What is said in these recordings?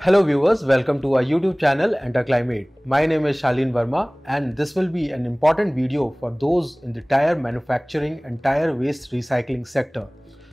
Hello viewers, welcome to our YouTube channel Enterclimate. My name is Shalin Verma and this will be an important video for those in the tire manufacturing and tire waste recycling sector.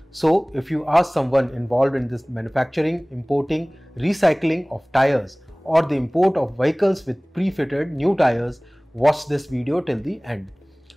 So if you ask someone involved in this manufacturing, importing, recycling of tires or the import of vehicles with pre-fitted new tires, watch this video till the end.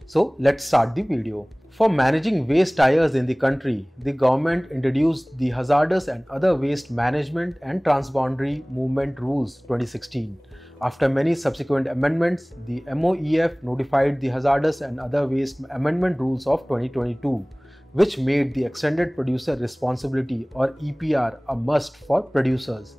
So let's start the video. For managing waste tires in the country, the government introduced the Hazardous and Other Waste Management and Transboundary Movement Rules 2016. After many subsequent amendments, the MOEF notified the Hazardous and Other Waste Amendment Rules of 2022, which made the Extended Producer Responsibility or EPR a must for producers.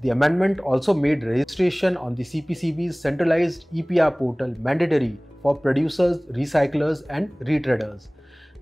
The amendment also made registration on the CPCB's centralized EPR portal mandatory for producers, recyclers, and retreaders.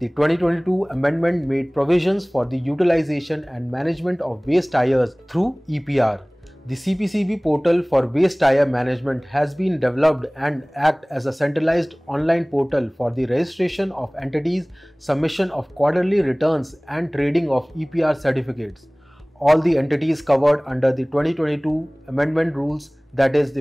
The 2022 amendment made provisions for the utilization and management of waste tires through EPR. The CPCB portal for waste tire management has been developed and act as a centralized online portal for the registration of entities, submission of quarterly returns and trading of EPR certificates. All the entities covered under the 2022 amendment rules that is the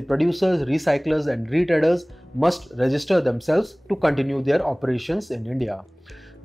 producers, recyclers and retreaders must register themselves to continue their operations in India.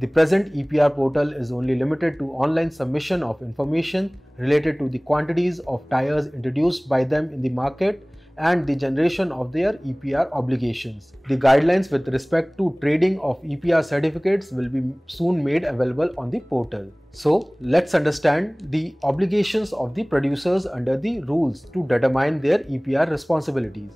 The present EPR portal is only limited to online submission of information related to the quantities of tires introduced by them in the market and the generation of their EPR obligations. The guidelines with respect to trading of EPR certificates will be soon made available on the portal. So let's understand the obligations of the producers under the rules to determine their EPR responsibilities.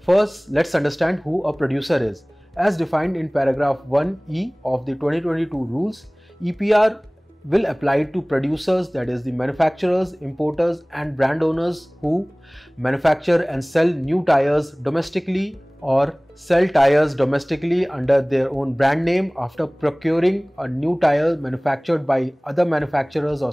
First, let's understand who a producer is. As defined in paragraph 1e of the 2022 rules, EPR will apply to producers that is the manufacturers, importers and brand owners who manufacture and sell new tires domestically or sell tires domestically under their own brand name after procuring a new tire manufactured by other manufacturers or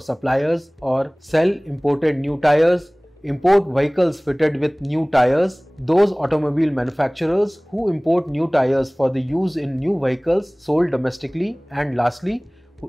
suppliers or sell imported new tires import vehicles fitted with new tires, those automobile manufacturers who import new tires for the use in new vehicles sold domestically, and lastly,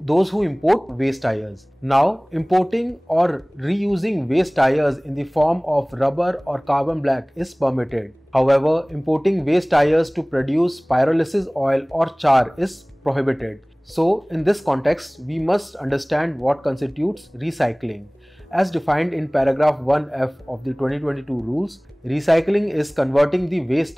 those who import waste tires. Now, importing or reusing waste tires in the form of rubber or carbon black is permitted. However, importing waste tires to produce pyrolysis oil or char is prohibited. So, in this context, we must understand what constitutes recycling. As defined in paragraph 1f of the 2022 rules, recycling is converting the waste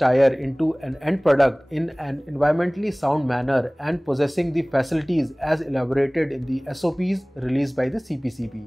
tire into an end product in an environmentally sound manner and possessing the facilities as elaborated in the SOPs released by the CPCB.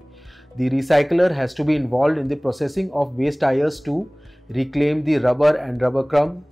The recycler has to be involved in the processing of waste tires to reclaim the rubber and rubber crumb,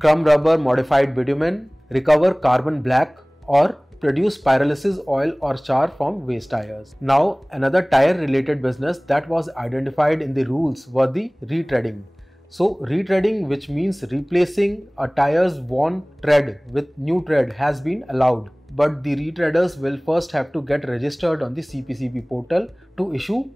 crumb rubber modified bitumen, recover carbon black or produce pyrolysis oil or char from waste tires. Now, another tire related business that was identified in the rules were the retreading. So, retreading, which means replacing a tire's worn tread with new tread, has been allowed. But the retreaders will first have to get registered on the CPCB portal to issue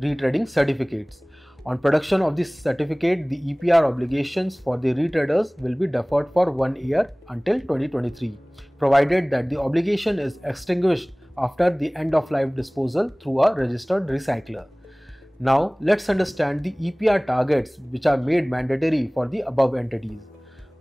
retreading certificates. On production of this certificate, the EPR obligations for the retreaders will be deferred for one year until 2023, provided that the obligation is extinguished after the end of life disposal through a registered recycler. Now, let's understand the EPR targets which are made mandatory for the above entities.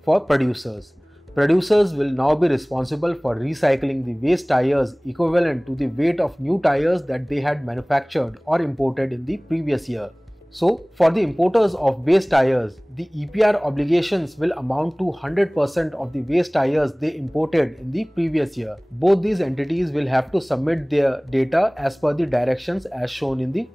For producers, producers will now be responsible for recycling the waste tires equivalent to the weight of new tires that they had manufactured or imported in the previous year. So, for the importers of waste tires, the EPR obligations will amount to 100% of the waste tires they imported in the previous year. Both these entities will have to submit their data as per the directions as shown in the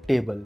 table.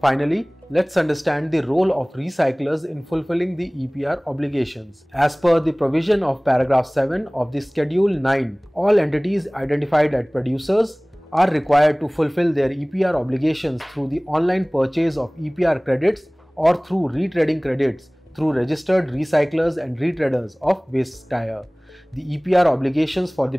Finally, let's understand the role of recyclers in fulfilling the EPR obligations. As per the provision of paragraph 7 of the schedule 9, all entities identified as producers are required to fulfill their EPR obligations through the online purchase of EPR credits or through retreading credits through registered recyclers and retreaders of waste tire. The EPR obligations for the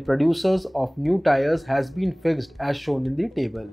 producers of new tires has been fixed as shown in the table.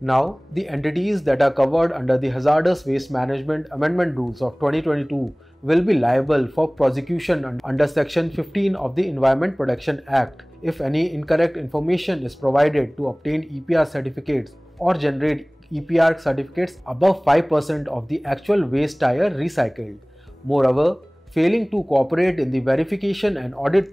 Now, the entities that are covered under the Hazardous Waste Management Amendment Rules of 2022 will be liable for prosecution under Section 15 of the Environment Protection Act if any incorrect information is provided to obtain EPR certificates or generate EPR certificates above 5% of the actual waste tire recycled. Moreover, Failing to cooperate in the verification and audit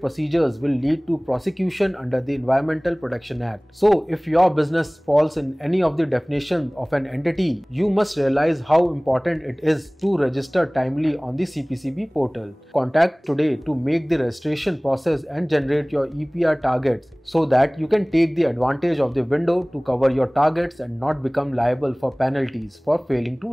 procedures will lead to prosecution under the Environmental Protection Act. So, if your business falls in any of the definitions of an entity, you must realize how important it is to register timely on the CPCB portal. Contact today to make the registration process and generate your EPR targets so that you can take the advantage of the window to cover your targets and not become liable for penalties for failing to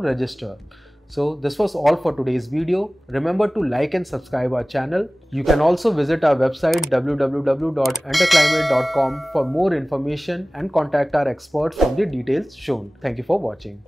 register. So this was all for today's video. Remember to like and subscribe our channel. You can also visit our website www.enterclimate.com for more information and contact our experts from the details shown. Thank you for watching.